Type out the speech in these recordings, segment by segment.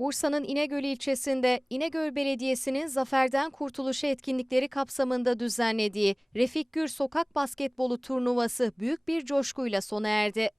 Bursa'nın İnegöl ilçesinde İnegöl Belediyesi'nin Zaferden Kurtuluşu etkinlikleri kapsamında düzenlediği Refik Gür Sokak Basketbolu turnuvası büyük bir coşkuyla sona erdi.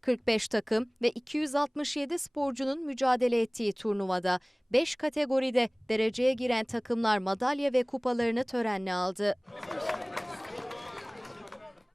45 takım ve 267 sporcunun mücadele ettiği turnuvada 5 kategoride dereceye giren takımlar madalya ve kupalarını törenle aldı.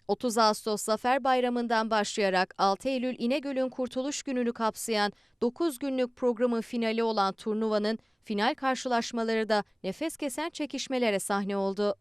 30 Ağustos Zafer Bayramı'ndan başlayarak 6 Eylül İnegöl'ün Kurtuluş Günü'nü kapsayan 9 günlük programın finali olan turnuvanın final karşılaşmaları da nefes kesen çekişmelere sahne oldu.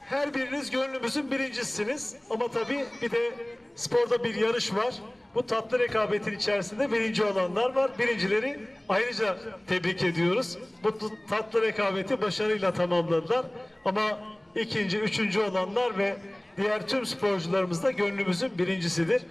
Her biriniz gönlümüzün birincisiniz. Ama tabii bir de sporda bir yarış var. Bu tatlı rekabetin içerisinde birinci olanlar var. Birincileri ayrıca tebrik ediyoruz. Bu tatlı rekabeti başarıyla tamamladılar. Ama ikinci, üçüncü olanlar ve diğer tüm sporcularımız da gönlümüzün birincisidir.